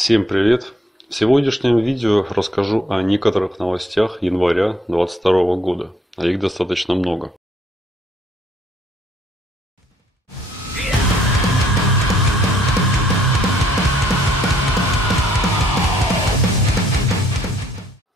Всем привет! В сегодняшнем видео расскажу о некоторых новостях января 2022 года, а их достаточно много.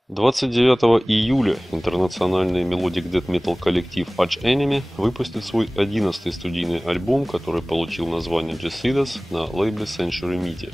Двадцать девятого июля интернациональный melodic death metal коллектив Arch Enemy выпустит свой одиннадцатый студийный альбом, который получил название Deceivers на лейбле Century Media.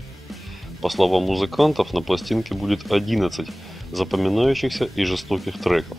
По словам музыкантов, на пластинке будет 11 запоминающихся и жестоких треков.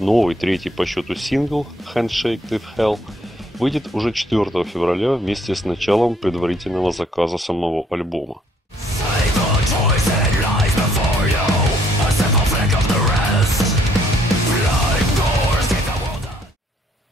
Новый третий по счету сингл Handshake with Hell выйдет уже 4 февраля вместе с началом предварительного заказа самого альбома.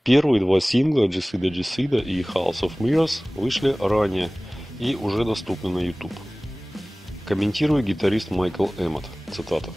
Первые два сингла Jessida Jessida и House of Mirrors вышли ранее и уже доступны на YouTube. Комментирует гитарист Майкл Эммот. Цитата.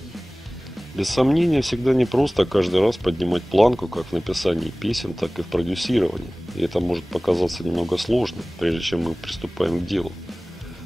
Без сомнения, всегда не просто каждый раз поднимать планку как в написании песен, так и в продюсировании. И это может показаться немного сложным, прежде чем мы приступаем к делу.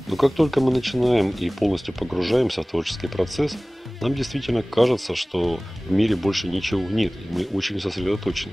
Но как только мы начинаем и полностью погружаемся в творческий процесс, нам действительно кажется, что в мире больше ничего нет, и мы очень сосредоточены.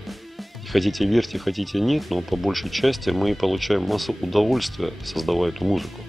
И хотите верьте, хотите нет, но по большей части мы получаем массу удовольствия, создавая эту музыку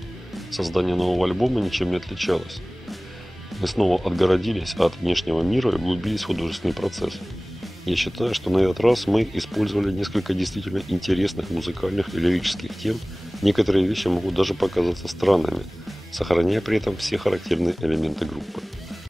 создание нового альбома ничем не отличалось. Мы снова отгородились от внешнего мира и углубились в художественный процесс. Я считаю, что на этот раз мы использовали несколько действительно интересных музыкальных и лирических тем. Некоторые вещи могут даже показаться странными, сохраняя при этом все характерные элементы группы.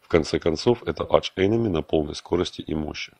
В конце концов, это Arch Enemy на полной скорости и мощи.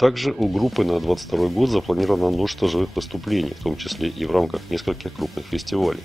Также у группы на 22 год запланировано множество живых выступлений, в том числе и в рамках нескольких крупных фестивалей.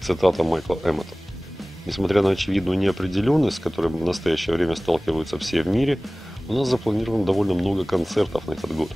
Цитата Майкла Эммета. Несмотря на очевидную неопределенность, с которой в настоящее время сталкиваются все в мире, у нас запланировано довольно много концертов на этот год.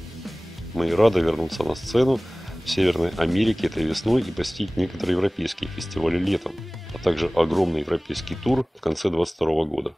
Мы рады вернуться на сцену в Северной Америке этой весной и посетить некоторые европейские фестивали летом, а также огромный европейский тур в конце 2022 года.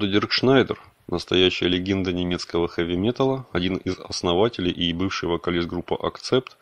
Удо Диркшнайдер, настоящая легенда немецкого хэви-металла, один из основателей и бывший вокалист группы Accept,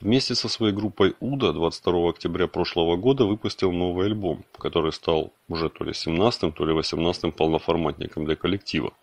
вместе со своей группой U.D.O. 22 октября прошлого года выпустил новый альбом, который стал уже то ли 17-м, то ли 18-м полноформатником для коллектива.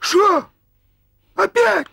Что? Опять?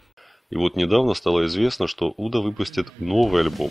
И вот недавно стало известно, что U.D.O. выпустит новый альбом,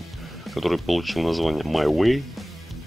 который получил название My Way,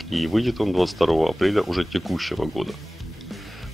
и выйдет он 22 апреля уже текущего года.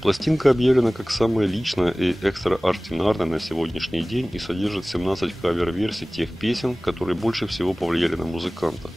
Пластинка объявлена как самая личная и экстраординарная на сегодняшний день и содержит 17 кавер-версий тех песен, которые больше всего повлияли на музыканта.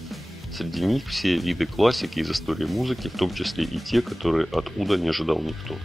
Среди них все виды классики из истории музыки, в том числе и те, которые откуда не ожидал никто.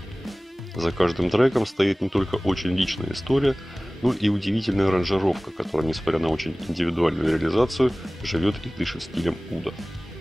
За каждым треком стоит не только очень личная история, но и удивительная аранжировка, которая, несмотря на очень индивидуальную реализацию, живет и дышит стилем Уда.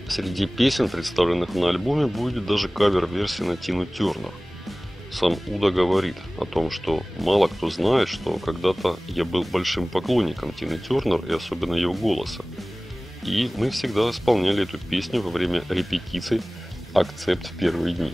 Среди песен, представленных на альбоме, будет даже кавер-версия на Тину Тернер – сам Уда говорит о том, что мало кто знает, что когда-то я был большим поклонником Тины Тернер и особенно ее голоса. И мы всегда исполняли эту песню во время репетиций «Акцепт в первые дни».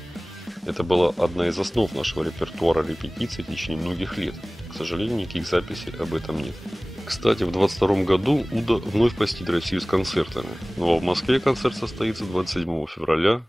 Это была одна из основ нашего репертуара репетиций в течение многих лет. К сожалению, никаких записей об этом нет. Кстати, в 22 году Уда вновь посетит Россию с концертами. Ну, а в Москве концерт состоится 27 февраля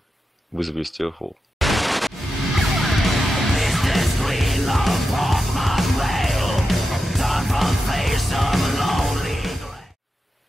в Известия Холл.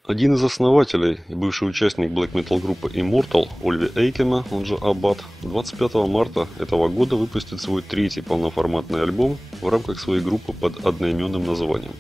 Один из основателей и бывший участник black metal группы Immortal Ольви Эйкема, он же Аббат, 25 марта этого года выпустит свой третий полноформатный альбом в рамках своей группы под одноименным названием.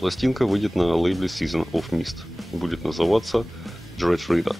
Пластинка выйдет на лейбле Season of Mist и будет называться Dredge Reader.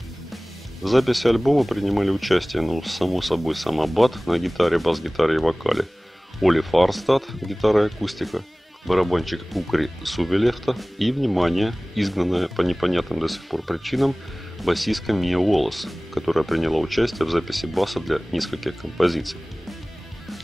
В записи альбома принимали участие, ну, само собой, сам Аббат на гитаре, бас-гитаре и вокале, Оли Фарстад, гитара и акустика – барабанщик Укри Сувелехта и, внимание, изгнанная по непонятным до сих пор причинам басистка Мия Уоллес, которая приняла участие в записи баса для нескольких композиций.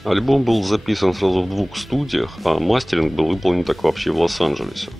Альбом был записан сразу в двух студиях, а мастеринг был выполнен так вообще в Лос-Анджелесе.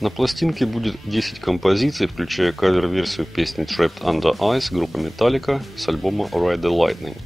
На пластинке будет 10 композиций, включая кавер-версию песни Trapped Under Ice группы Metallica с альбома Ride the Lightning.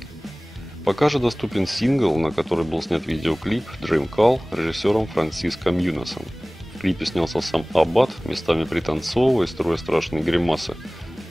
Пока же доступен сингл, на который был снят видеоклип Dream Call режиссером Франциско Мьюнесом. В клипе снялся сам Аббат, местами пританцовывая, строя страшные гримасы,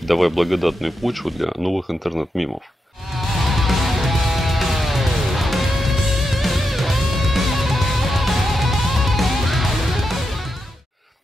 давая благодатную почву для новых интернет-мемов.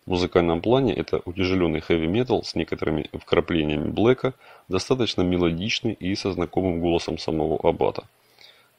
В музыкальном плане это утяжеленный хэви-метал с некоторыми вкраплениями блэка, достаточно мелодичный и со знакомым голосом самого Аббата.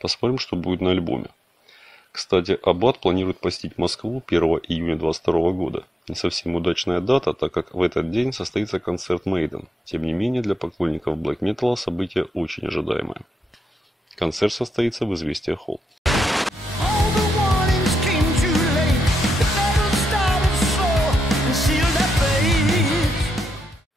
Посмотрим, что будет на альбоме. Кстати, Аббат планирует посетить Москву 1 июня 2022 года. Не совсем удачная дата, так как в этот день состоится концерт Мейден. Тем не менее, для поклонников блэк металла событие очень ожидаемое. Концерт состоится в Известия Холл.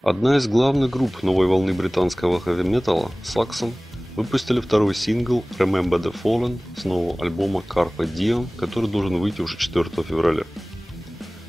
Одна из главных групп новой волны британского хэви-металла, Saxon, выпустили второй сингл Remember the Fallen с нового альбома Carpe Diem, который должен выйти уже 4 февраля.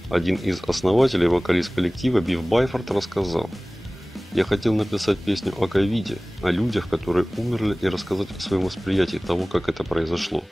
Один из основателей вокалист коллектива Биф Байфорд рассказал, «Я хотел написать песню о ковиде, о людях, которые умерли и рассказать о своем восприятии того, как это произошло.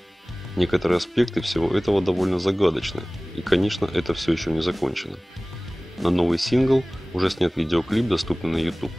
Некоторые аспекты всего этого довольно загадочны, и, конечно, это все еще не закончено. На новый сингл уже снят видеоклип, доступный на YouTube.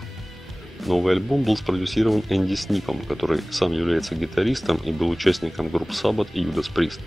Новый альбом был спродюсирован Энди Снипом, который сам является гитаристом и был участником групп Sabbath и Judas Priest.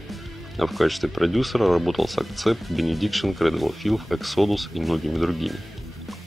А в качестве продюсера работал с Accept, Benediction, of Filth, Exodus и многими другими.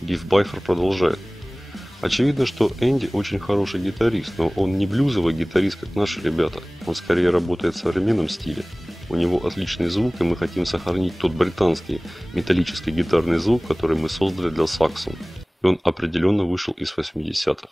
Гиф Байфер продолжает. Очевидно, что Энди очень хороший гитарист, но он не блюзовый гитарист, как наши ребята. Он скорее работает в современном стиле. У него отличный звук, и мы хотим сохранить тот британский металлический гитарный звук, который мы создали для Saxon. И он определенно вышел из 80-х.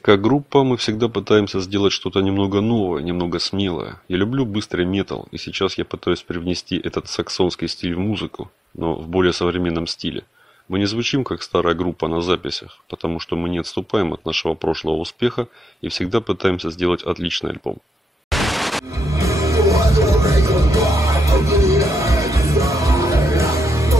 Как группа мы всегда пытаемся сделать что-то немного новое, немного смелое. Я люблю быстрый метал, и сейчас я пытаюсь привнести этот саксонский стиль в музыку, но в более современном стиле – мы не звучим как старая группа на записях, потому что мы не отступаем от нашего прошлого успеха и всегда пытаемся сделать отличный альбом.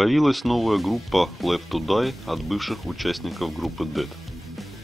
Появилась новая группа Left to Die от бывших участников группы Dead.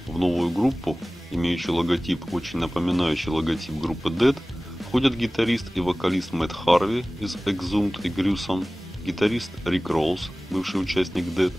В новую группу, имеющую логотип, очень напоминающий логотип группы Dead, Входят гитарист и вокалист Мэтт Харви из Exhumed и Gruesome, гитарист Рик Роуз, бывший участник Dead,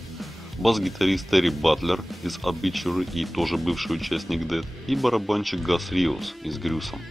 бас-гитарист Терри Батлер из Obituary и тоже бывший участник Dead, и барабанщик Гас Риос из Gruesome.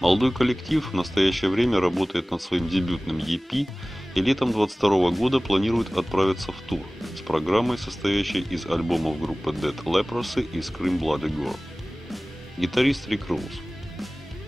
Молодой коллектив в настоящее время работает над своим дебютным EP и летом 22 года планирует отправиться в тур с программой, состоящей из альбомов группы Dead Leprosy и Scream Bloody Gore. Гитарист Рик Роуз –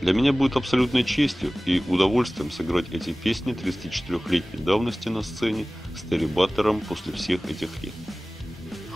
для меня будет абсолютной честью и удовольствием сыграть эти песни 34-летней давности на сцене с Терри Баттером после всех этих лет.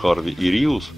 Харви и Риус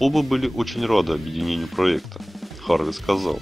оба были очень рады объединению проекта. Харви сказал,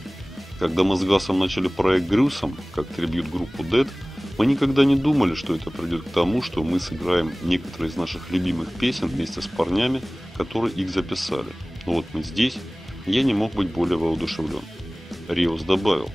когда мы с Гасом начали проект Грюсом, как трибют группу Dead, мы никогда не думали, что это придет к тому, что мы сыграем некоторые из наших любимых песен вместе с парнями, которые их записали. Но вот мы здесь, я не мог быть более воодушевлен. Риос добавил.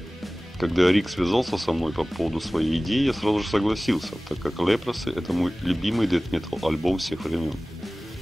Когда Рик связался со мной по поводу своей идеи, я сразу же согласился, так как Лепросы – это мой любимый дэт метал альбом всех времен.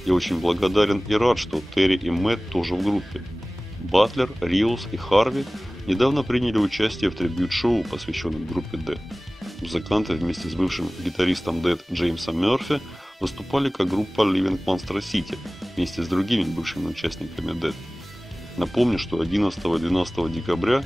Я очень благодарен и рад, что Терри и Мэтт тоже в группе. Батлер, Риос и Харви недавно приняли участие в трибют-шоу, посвященном группе Дэд. Музыканты вместе с бывшим гитаристом Дэд Джеймсом Мерфи выступали как группа Living Monster City вместе с другими бывшими участниками Дэд. Напомню, что 11-12 декабря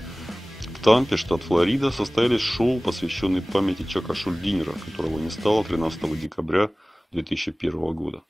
в Тампе, штат Флорида, состоялись шоу, посвященные памяти Чака Шульдинера, которого не стало 13 декабря 2001 года.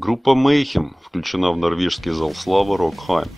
Группа Мейхем включена в норвежский зал славы Рокхайм.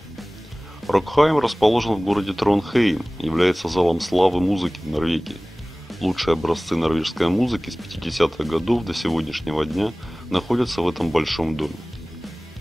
Рокхайм расположен в городе Тронхейм, является залом славы музыки в Норвегии – Лучшие образцы норвежской музыки с 50-х годов до сегодняшнего дня находятся в этом большом доме.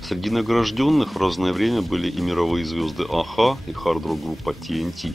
Среди награжденных в разное время были и мировые звезды Аха и хард-рок группа TNT.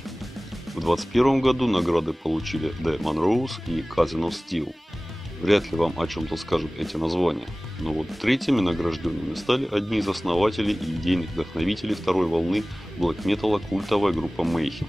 В 2021 году награды получили The Monroes и of Steel. Вряд ли вам о чем-то скажут эти названия. Но вот третьими награжденными стали одни из основателей и идейных вдохновителей второй волны блэк-металла культовая группа Mayhem.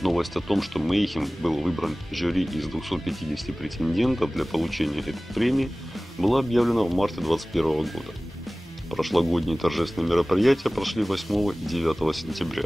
Новость о том, что Mayhem был выбран жюри из 250 претендентов для получения этой премии, была объявлена в марте 2021 года. Прошлогодние торжественные мероприятия прошли 8 и 9 сентября.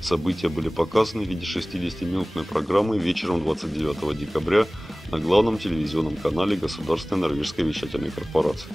События были показаны в виде 60-минутной программы вечером 29 декабря на главном телевизионном канале Государственной норвежской вещательной корпорации.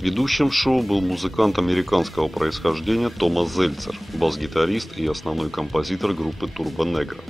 Ведущим шоу был музыкант американского происхождения Томас Зельцер, бас-гитарист и основной композитор группы Turbo Negro.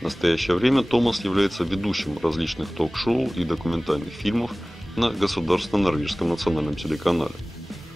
В настоящее время Томас является ведущим различных ток-шоу и документальных фильмов на Государственном норвежском национальном телеканале.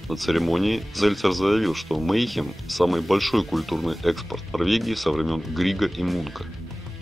На церемонии Зельцер заявил, что Мейхем – самый большой культурный экспорт Норвегии со времен Грига и Мунка.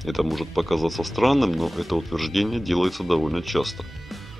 Это может показаться странным, но это утверждение делается довольно часто.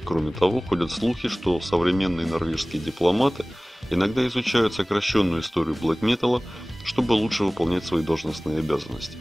Кроме того, ходят слухи, что современные норвежские дипломаты иногда изучают сокращенную историю блэк-металла, чтобы лучше выполнять свои должностные обязанности.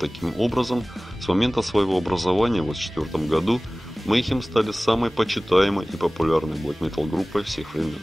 Таким образом, с момента своего образования в 1984 году Mayhem стали самой почитаемой и популярной блэк-метал группой всех времен.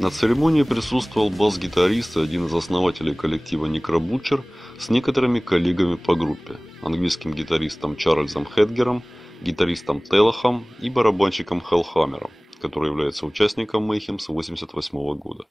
На церемонии присутствовал бас-гитарист и один из основателей коллектива Некробутчер с некоторыми коллегами по группе, английским гитаристом Чарльзом Хедгером, гитаристом Телахом и барабанщиком Хеллхаммером, который является участником Mayhem с 1988 года.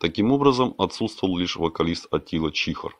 Таким образом, отсутствовал лишь вокалист Атила Чихар.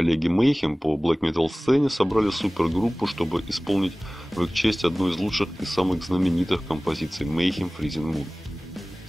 Коллеги Mayhem по black metal сцене собрали супергруппу, чтобы исполнить в их честь одну из лучших и самых знаменитых композиций Mayhem Freezing Moon.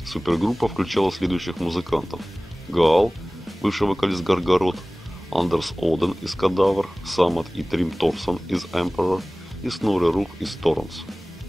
Супергруппа включала следующих музыкантов. Гаал, бывший вокалист Гаргород, Андерс Оден из Кадавр, Самат и Трим Торсон из Emperor и Снори Рух из Торренс,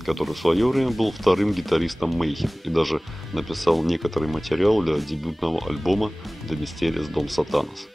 который в свое время был вторым гитаристом Mayhem и даже написал некоторый материал для дебютного альбома The Mysterious Dom Satanas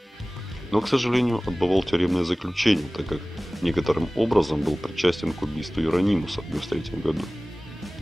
но, к сожалению, отбывал тюремное заключение, так как некоторым образом был причастен к убийству Иеронимуса в 1993 году.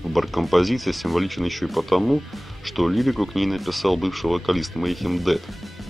Выбор композиции символичен еще и потому, что лирику к ней написал бывший вокалист Mayhem Dead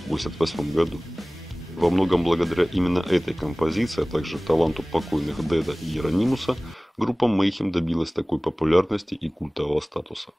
в 1988 году. Во многом благодаря именно этой композиции, а также таланту покойных Деда и Иеронимуса, группа Mayhem добилась такой популярности и культового статуса.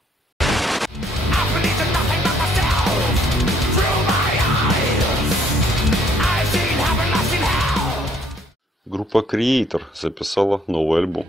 Группа Creator записала новый альбом.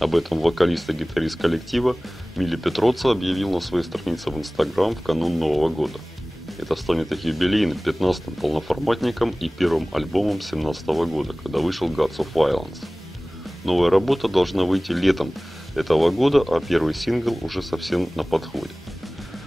Об этом вокалист и гитарист коллектива Мили Петроца объявил на своей странице в Инстаграм в канун Нового года. Это станет их юбилейным 15-м полноформатником и первым альбомом 17 года, когда вышел Gods of Violence. Новая работа должна выйти летом этого года, а первый сингл уже совсем на подходе.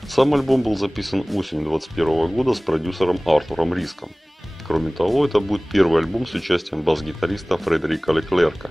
Сам альбом был записан осенью 2021 года с продюсером Артуром Риском – Кроме того, это будет первый альбом с участием бас-гитариста Фредерика Леклерка,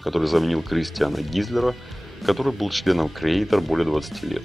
который заменил Кристиана Гизлера, который был членом Creator более 20 лет.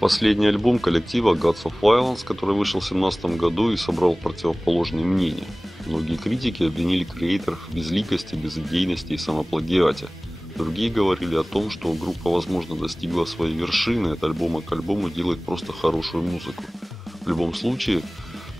Последний альбом коллектива Gods of Violence, который вышел в 2017 году и собрал противоположные мнения. Многие критики обвинили Creator в безликости, безыдейности и самоплагиате. Другие говорили о том, что группа, возможно, достигла своей вершины, от альбома к альбому делает просто хорошую музыку. В любом случае,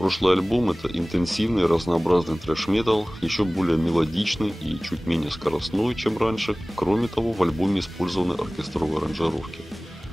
Прошлый альбом это интенсивный, разнообразный трэш-метал, еще более мелодичный и чуть менее скоростной, чем раньше. Кроме того, в альбоме использованы оркестровые аранжировки.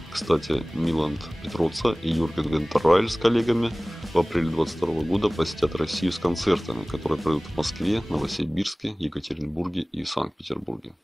Кстати, Миланд Петроца и Юрген Вентеррайль с коллегами в апреле 2022 года посетят Россию с концертами, которые пройдут в Москве, Новосибирске, Екатеринбурге и Санкт-Петербурге.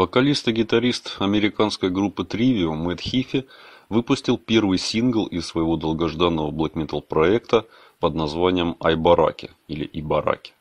Вокалист и гитарист американской группы Trivium Мэтт Хифи выпустил первый сингл из своего долгожданного блэк метал проекта под названием «Айбараки» или «Ибараки».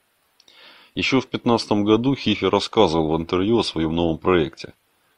Еще в 2015 году Хифи рассказывал в интервью о своем новом проекте.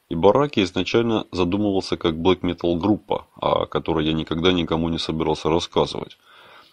«Ибараки» изначально задумывался как блэк метал группа, о которой я никогда никому не собирался рассказывать.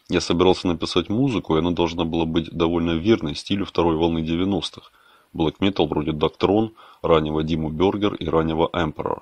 Я собирался написать музыку, и она должна была быть довольно верной стилю второй волны 90-х, Блэк метал вроде Доктрон, раннего Диму Бергер и раннего Emperor.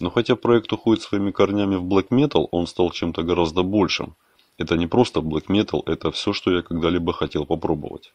Но хотя проект уходит своими корнями в блэк метал, он стал чем-то гораздо большим. Это не просто metal, это все, что я когда-либо хотел попробовать.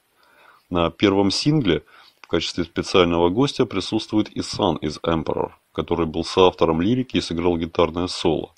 На первом сингле в качестве специального гостя присутствует Исан из Emperor, который был соавтором лирики и сыграл гитарное соло,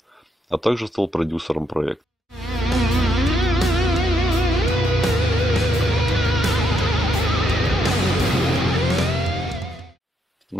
а также стал продюсером проекта.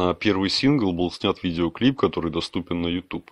На первый сингл был снят видеоклип, который доступен на YouTube.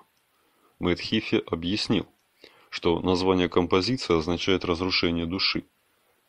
Мэтт Хифи объяснил, что название композиции означает «разрушение души».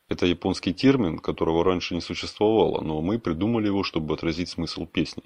Это японский термин, которого раньше не существовало, но мы придумали его, чтобы отразить смысл песни.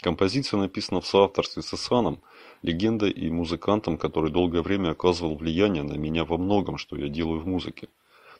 Композиция написана в соавторстве с Исаном, легендой и музыкантом, который долгое время оказывал влияние на меня во многом, что я делаю в музыке.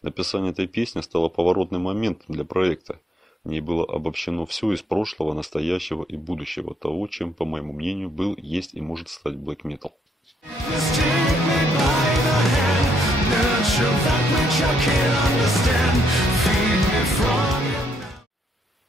Написание этой песни стало поворотным моментом для проекта – в ней было обобщено все из прошлого, настоящего и будущего, того, чем, по моему мнению, был, есть и может стать блэк метал.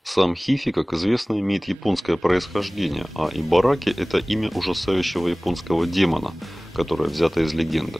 Сам Хифи, как известно, имеет японское происхождение, а Ибараки – это имя ужасающего японского демона, которое взято из легенды.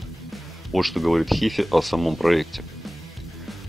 Вот что говорит Хифи о самом проекте –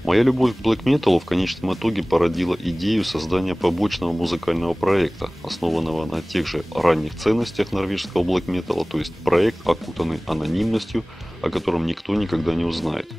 Моя любовь к блэк металу в конечном итоге породила идею создания побочного музыкального проекта, основанного на тех же ранних ценностях норвежского блэк металла, то есть проект, окутанный анонимностью, о котором никто никогда не узнает.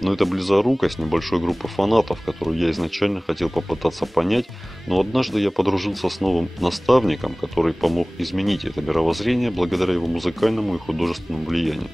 Но это близорукость небольшой группы фанатов, которую я изначально хотел попытаться понять, но однажды я подружился с новым наставником, который помог изменить это мировоззрение благодаря его музыкальному и художественному влиянию.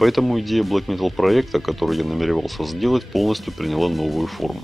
Поэтому идея Black Metal проекта, который я намеревался сделать, полностью приняла новую форму.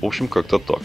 В общем, как-то так.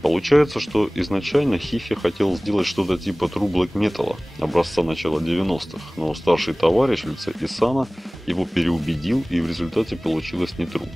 Получается, что изначально Хифи хотел сделать что-то типа True Black Metal, образца начала 90-х, но старший товарищ в лице Исана его переубедил и в результате получилось не True.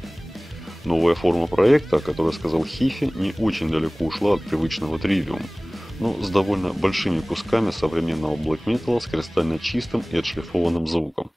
Новая форма проекта, о которой сказал Хифи, не очень далеко ушла от привычного Trivium, но с довольно большими кусками современного Black Metal с кристально чистым и отшлифованным звуком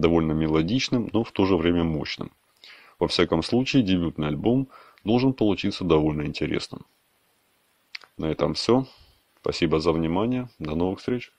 довольно мелодичным, но в то же время мощным. Во всяком случае, дебютный альбом должен получиться довольно интересным. На этом все. Спасибо за внимание. До новых встреч.